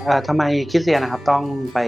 เอ่อทำไมคริสเตียนนะครับต้องไป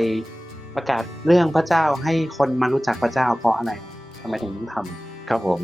ประกาศเรื่องพระเจ้าให้คนมารู้จักพระเจ้าเพราะอะไรทำไมถึงต้องทำครับผม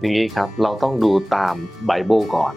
อย่างนี้ครับเราต้องดูตามไบเบิลก่อน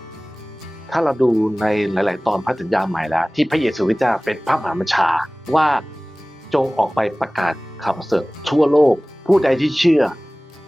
ถ้าเราดูในหลาย ๆ ตอนพระสัญญาใหม่แล้ว ที่พระเยซูคริสต์เจ้าเป็นพระมหาบัญชาว่าจงออกไปประกาศข่าวประเสริฐทั่วโลก ผู้ใดที่เชื่อ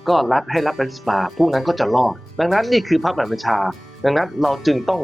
ก็รับให้รับเป็นสปาผู้นั้นก็จะรอดดังนั้นนี่คือพระมหาบัญชา ดังนั้นเราจึงต้อง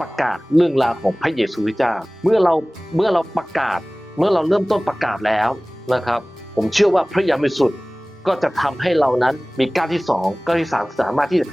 ประกาศเรื่องราวของพระเยซูคริสต์เจ้าเมื่อเราเมื่อเราประกาศ เมื่อเราเริ่มต้นประกาศแล้วนะครับ ผมเชื่อว่าพระยามิสุทธิ์ก็จะทำให้เรานั้นมีก้าวที่สองก้าวที่สามสามารถที่จะ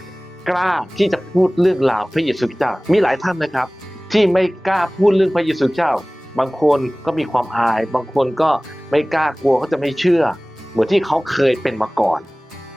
กล้าที่จะพูดเรื่องราวพระเยซูคริสต์เจ้ามีหลายท่านนะครับ ที่ไม่กล้าพูดเรื่องพระเยซูคริสต์เจ้า บางคนก็มีความอาย บางคนก็ไม่กล้ากลัวเขาจะไม่เชื่อ เหมือนที่เขาเคยเป็นมาก่อน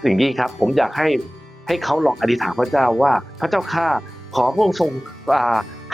สิ่งนี้ครับผมอยากให้ให้เขาลองอธิษฐานพระเจ้าว่าพระเจ้าข้า ขอพระองค์ทรง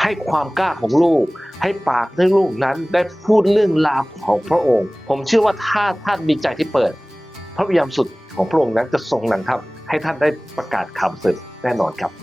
ให้ความกล้าของลูก ให้ปากให้ลูกนั้นได้พูดเรื่องราวของพระองค์ ผมเชื่อว่าถ้าท่านมีใจที่เปิด พระวิญญาณสุดของพระองค์นั้นจะทรงนำทับให้ท่านได้ประกาศข่าวสึกแน่นอนครับ